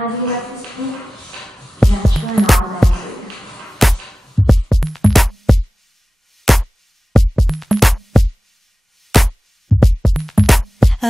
I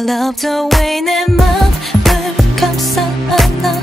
love the way 내 맘을 감싸 안아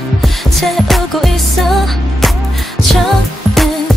채우고 있어 저는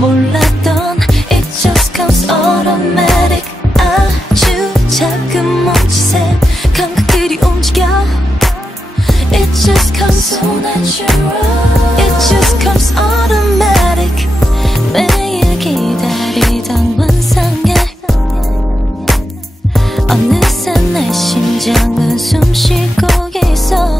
몰랐던 It just comes automatic 아주 작은 몸짓에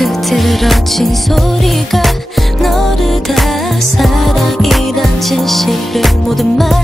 흐트러진 소리가 너를 다 사랑이란 진실을 모두 말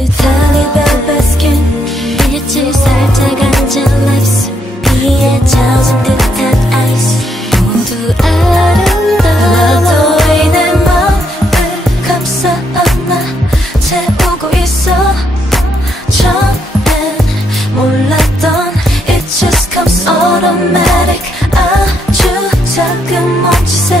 automatic 아주 작은 몸짓에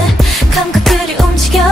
감각들이 움직여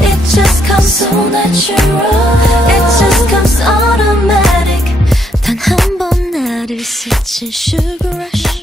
It just comes so natural It just comes automatic 단 한 번 나를 스친 sugar rush